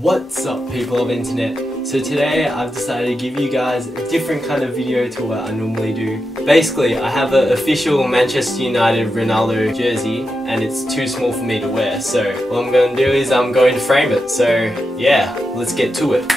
What's up people of internet? So today I've decided to give you guys a different kind of video to what I normally do. Basically I have an official Manchester United Ronaldo jersey and it's too small for me to wear so what I'm going to do is I'm going to frame it. So yeah, let's get to it.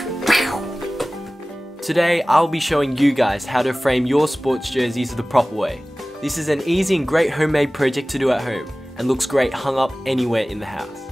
Today I'll be showing you guys how to frame your sports jerseys the proper way. This is an easy and great homemade project to do at home and looks great hung up anywhere in the house.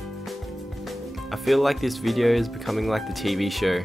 I feel like this video is becoming like the TV show.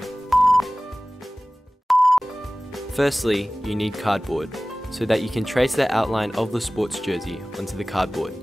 Firstly, you need cardboard, so that you can trace the outline of the sports jersey onto the cardboard.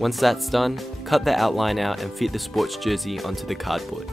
Once that's done, cut the outline out and fit the sports jersey onto the cardboard.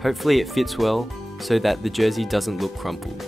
Hopefully it fits well, so that the jersey doesn't look crumpled.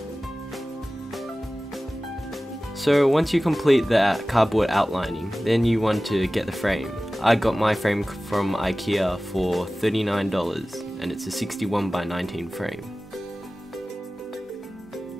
So once you complete the cardboard outlining, then you want to get the frame. I got my frame from IKEA for $39 and it's a 61 by 19 frame.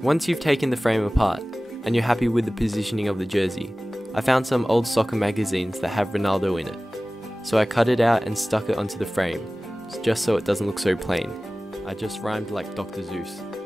Once you've taken the frame apart and you're happy with the positioning of the jersey, I found some old soccer magazines that have Ronaldo in it. So I cut it out and stuck it onto the frame, just so it doesn't look so plain. I just rhymed like Dr. Seuss.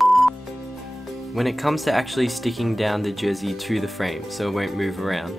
When it comes to actually sticking down the jersey to the frame so it won't move around,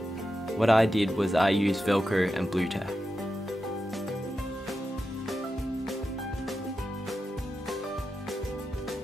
what I did was I used Velcro and Blu Tack.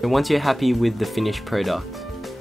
And once you're happy with the finished product,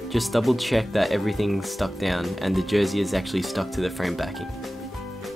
just double check that everything's stuck down and the jersey is actually stuck to the frame backing.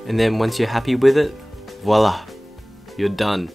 And then once you're happy with it, voila, you're done.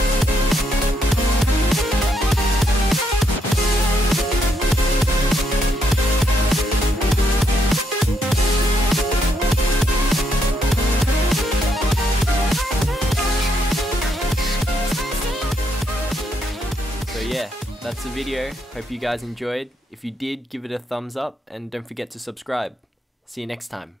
Yeah, that's the video. Hope you guys enjoyed. If you did, give it a thumbs up and don't forget to subscribe. See you next time.